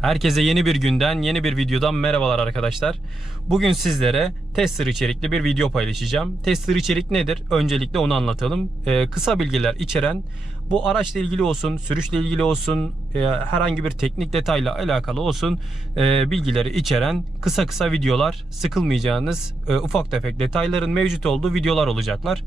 Herkese yeni bir günden, yeni bir videodan merhabalar arkadaşlar. Bugün sizlere tester içerikli bir video paylaşacağım. Tester içerik nedir? Öncelikle onu anlatalım. Ee, kısa bilgiler içeren, bu araçla ilgili olsun, sürüşle ilgili olsun, e, herhangi bir teknik detayla alakalı olsun e, bilgileri içeren kısa kısa videolar, sıkılmayacağınız e, ufak tefek detayların mevcut olduğu videolar olacaklar.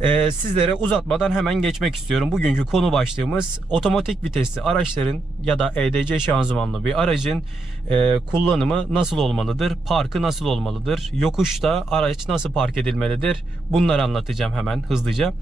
Ee, sizlere uzatmadan hemen geçmek istiyorum. Bugünkü konu başlığımız otomatik vitesli araçların ya da EDC şanzımanlı bir aracın e, kullanımı nasıl olmalıdır? Parkı nasıl olmalıdır? Yokuşta araç nasıl park edilmelidir? Bunları anlatacağım hemen hızlıca.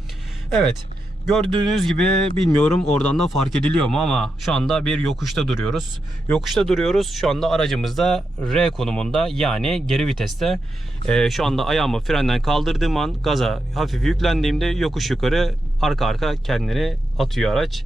Evet. Gördüğünüz gibi bilmiyorum oradan da fark ediliyor mu ama şu anda bir yokuşta duruyoruz. Yokuşta duruyoruz. Şu anda aracımız da R konumunda yani geri viteste. Ee, şu anda ayağımı frenden kaldırdığım an gaza hafif yüklendiğimde yokuş yukarı arka arka kendini atıyor araç.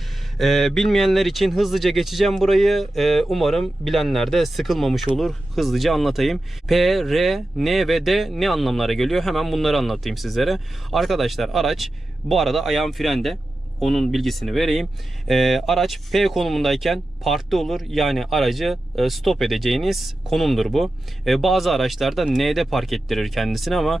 Ee, bilmeyenler için hızlıca geçeceğim burayı. Ee, umarım bilenler de sıkılmamış olur. Hızlıca anlatayım. P, R, N ve D ne anlamlara geliyor? Hemen bunları anlatayım sizlere. Arkadaşlar araç bu arada ayağım frende. Onun bilgisini vereyim. Ee, araç P konumundayken parkta olur. Yani aracı e, stop edeceğiniz konumdur bu. E, bazı araçlarda N'de park ettirir kendisini ama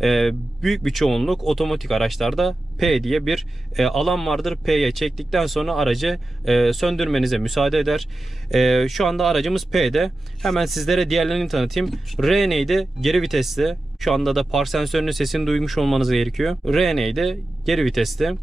e, büyük bir çoğunluk otomatik araçlarda P diye bir e, alan vardır. P'ye çektikten sonra aracı e, söndürmenize müsaade eder. E, şu anda aracımız P'de. Hemen sizlere diğerlerini tanıtayım. R neydi? Geri vitesli. Şu anda da park sensörünün sesini duymuş olmanız gerekiyor. R neydi? Geri viteste.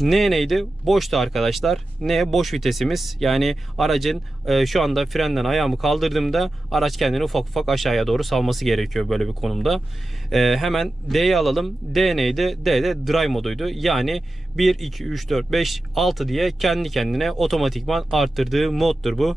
N neydi? Boştu arkadaşlar. N boş vitesimiz. Yani aracın e, şu anda frenden ayağımı kaldırdığımda araç kendini ufak ufak aşağıya doğru salması gerekiyor böyle bir konumda. E, hemen D'yi alalım. D neydi? D de drive moduydu. Yani 1, 2, 3, 4, 5, 6 diye kendi kendine otomatikman arttırdığı moddur bu.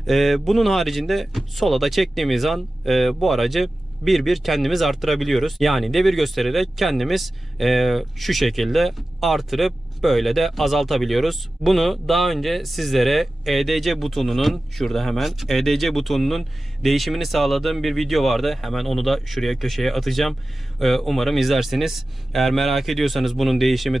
E, bunun haricinde sola da çektiğimiz an e, bu aracı bir bir kendimiz arttırabiliyoruz. Yani devir göstererek kendimiz e, şu şekilde artırıp böyle de azaltabiliyoruz. Bunu daha önce sizlere EDC butonunun şurada hemen EDC butonunun değişimini sağladığım bir video vardı. Hemen onu da şuraya köşeye atacağım. E, umarım izlersiniz. Eğer merak ediyorsanız bunun değişimi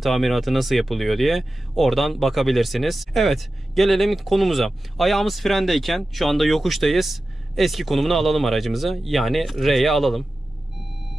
tamiratı nasıl yapılıyor diye oradan bakabilirsiniz. Evet gelelim konumuza. Ayağımız frendeyken şu anda yokuştayız eski konumunu alalım aracımızı. Yani R'ye alalım.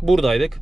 Buradaydık.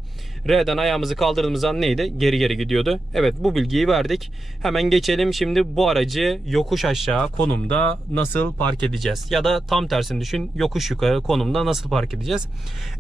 R'den ayağımızı kaldırdığımız an neydi? Geri geri gidiyordu. Evet bu bilgiyi verdik. Hemen geçelim şimdi bu aracı yokuş aşağı konumda nasıl park edeceğiz? Ya da tam tersini düşün yokuş yukarı konumda nasıl park edeceğiz?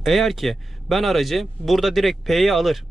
Eğer ki ben aracı burada direkt P'ye alır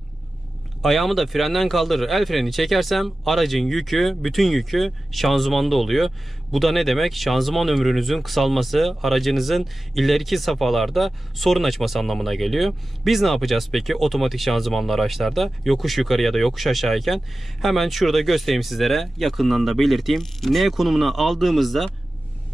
ayağımı da frenden kaldırır el freni çekersem aracın yükü bütün yükü şanzımanda oluyor. Bu da ne demek? Şanzıman ömrünüzün kısalması aracınızın ileriki safhalarda sorun açması anlamına geliyor. Biz ne yapacağız peki otomatik şanzımanlı araçlarda yokuş yukarı ya da yokuş aşağıyken hemen şurada göstereyim sizlere yakından da belirteyim. N konumuna aldığımızda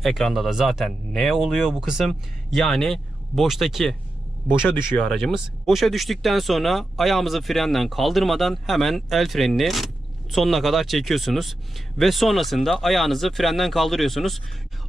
ekranda da zaten ne oluyor bu kısım? Yani boştaki boşa düşüyor aracımız. Boşa düştükten sonra ayağımızı frenden kaldırmadan hemen el frenini sonuna kadar çekiyorsunuz ve sonrasında ayağınızı frenden kaldırıyorsunuz.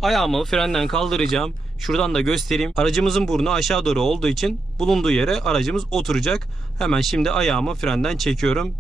Ayağımı frenden kaldıracağım. Şuradan da göstereyim. Aracımızın burnu aşağı doğru olduğu için bulunduğu yere aracımız oturacak. Hemen şimdi ayağımı frenden çekiyorum.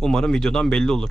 Umarım videodan belli olur.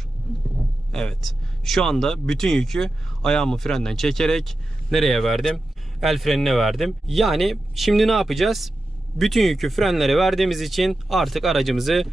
Evet. Şu anda bütün yükü ayağımı frenden çekerek nereye verdim? El frenine verdim. Yani şimdi ne yapacağız? Bütün yükü frenlere verdiğimiz için artık aracımızı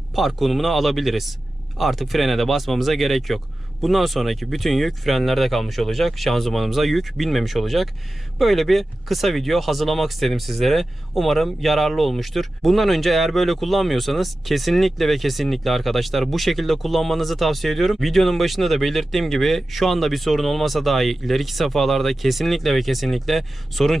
park konumuna alabiliriz. Artık frene de basmamıza gerek yok. Bundan sonraki bütün yük frenlerde kalmış olacak. Şanzımanımıza yük binmemiş olacak. Böyle bir kısa video hazırlamak istedim sizlere. Umarım yararlı olmuştur. Bundan önce eğer böyle kullanmıyorsanız kesinlikle ve kesinlikle arkadaşlar bu şekilde kullanmanızı tavsiye ediyorum. Videonun başında da belirttiğim gibi şu anda bir sorun olmasa dahi ileriki safhalarda kesinlikle ve kesinlikle sorun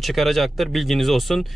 çıkaracaktır. Bilginiz olsun.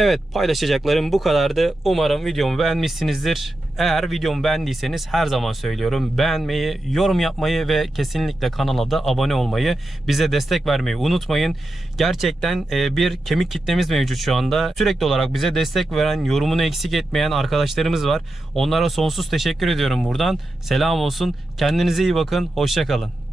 Evet paylaşacaklarım bu kadardı. Umarım videomu beğenmişsinizdir. Eğer videomu beğendiyseniz her zaman söylüyorum beğenmeyi, yorum yapmayı ve kesinlikle kanala da abone olmayı, bize destek vermeyi unutmayın. Gerçekten e, bir kemik kitlemiz mevcut şu anda. Sürekli olarak bize destek veren, yorumunu eksik etmeyen arkadaşlarımız var. Onlara sonsuz teşekkür ediyorum buradan. Selam olsun. Kendinize iyi bakın. Hoşçakalın.